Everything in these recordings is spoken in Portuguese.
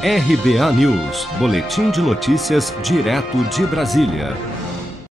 RBA News, Boletim de Notícias, direto de Brasília.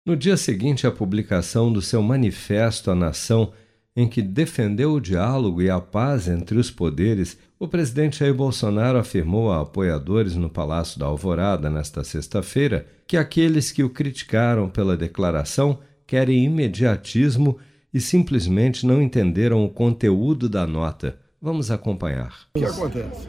No dia seguinte à publicação do seu Manifesto à Nação, em que defendeu o diálogo e a paz entre os poderes, o presidente Jair Bolsonaro afirmou a apoiadores no Palácio da Alvorada nesta sexta-feira que aqueles que o criticaram pela declaração querem imediatismo e simplesmente não entenderam o conteúdo da nota. Vamos acompanhar. O que acontece?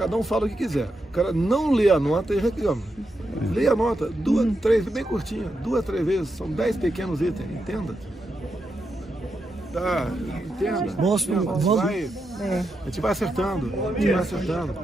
Cada um fala o que quiser. O cara não lê a nota e reclama. Leia a nota, duas, três, bem curtinha, duas, três vezes, são dez pequenos itens, entenda. Tá, entenda. Mostra, entenda. vamos- Vai, A gente vai acertando, a gente vai acertando.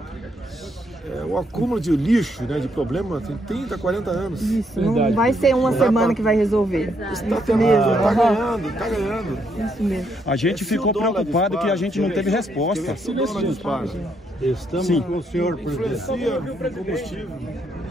É, o acúmulo de lixo, né, de problema, tem 30, 40 anos. Isso, não vai ser uma dá semana pra- que vai resolver. Está tendo, tá ganhando, tá ganhando. Isso mesmo. A gente o ficou preocupado que a gente não teve resposta. Se o dólar dispara, Estamos Sim. com o senhor, presidente. influencia o combustível.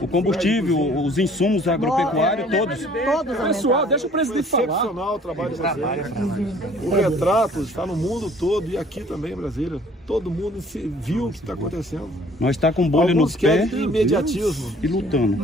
O combustível, os insumos agropecuários, todos. Todos Pessoal, deixa o presidente falar. Excepcional o trabalho de vocês. O retrato está no mundo todo e aqui também em Brasília. Todo mundo se viu o que está acontecendo. Nós está com bolha no Alguns pé querem imediatismo. e lutando.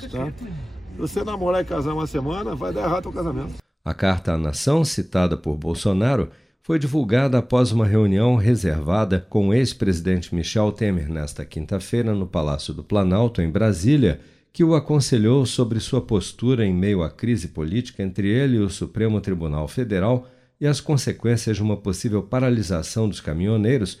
Tá? Se você namorar e casar uma semana, vai dar errado o casamento. A carta à nação, citada por Bolsonaro, foi divulgada após uma reunião reservada com o ex-presidente Michel Temer nesta quinta-feira no Palácio do Planalto, em Brasília, que o aconselhou sobre sua postura em meio à crise política entre ele e o Supremo Tribunal Federal e as consequências de uma possível paralisação dos caminhoneiros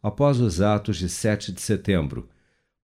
após os atos de 7 de setembro.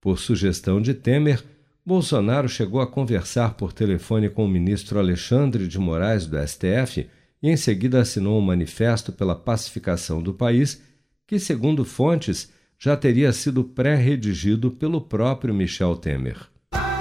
Por sugestão de Temer, Bolsonaro chegou a conversar por telefone com o ministro Alexandre de Moraes do STF e em seguida assinou um manifesto pela pacificação do país, que, segundo fontes, já teria sido pré-redigido pelo próprio Michel Temer.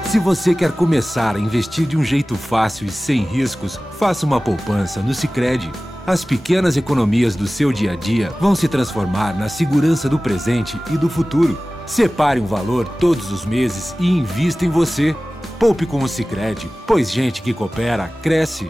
Se você quer começar a investir de um jeito fácil e sem riscos, faça uma poupança no Sicredi. As pequenas economias do seu dia a dia vão se transformar na segurança do presente e do futuro. Separe um valor todos os meses e invista em você. Poupe com o Sicredi, pois gente que coopera cresce.